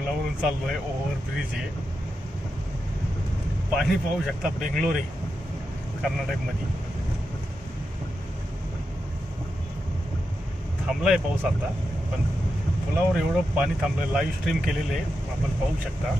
पुलावरून चाललोय आहे ब्रिज आहे पाणी पाहू शकता बेंगलोर आहे कर्नाटकमध्ये. थांबलाय पाऊस आता पण पुलावर एवढं पाणी थांबलंय लाईव्ह स्ट्रीम केलेलं आहे आपण पाहू शकता.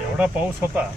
एवढा पाऊस होता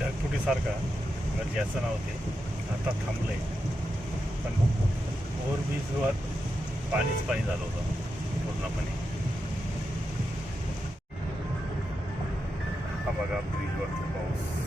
ढगफुटीसारखा गरजेचं नव्हते आता थांबलंय. पण ओव्हरब्रिजवर पाणीच पाणी झालं होतं पूर्णपणे. बघा ब्रिजवरचा पाऊस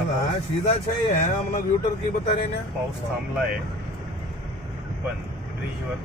हाँ, सीधा सही है हम लोग यूटर की बता रहे हैं पाऊस थांबलाय पण ब्रिजवर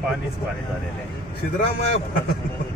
पाणीच पाणी झालेलं आहे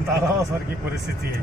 तलावासारखी परिस्थिती आहे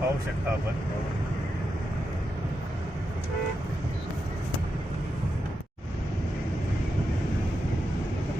पाहू शकता आपण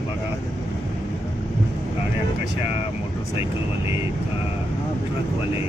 बघा गाड्या कशा का ट्रकवाले?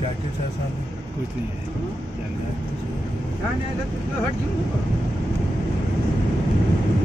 क्या के साथ साथ कुछ नाही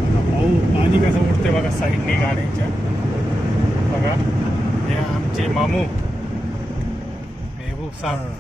बघा, पाऊ पाणी कसं उडते बघा साईडने गाड्यांच्या बघा हे आमचे मामू। मेहबूब साहेब।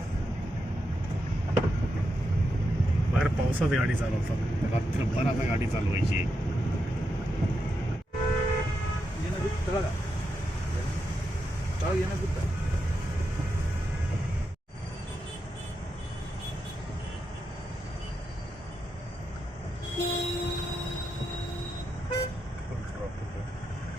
भर पावसात गाडी चालवतात. रात्रभर आता गाडी चालवायची. bien ejecutado.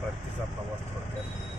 Parti zappa vostro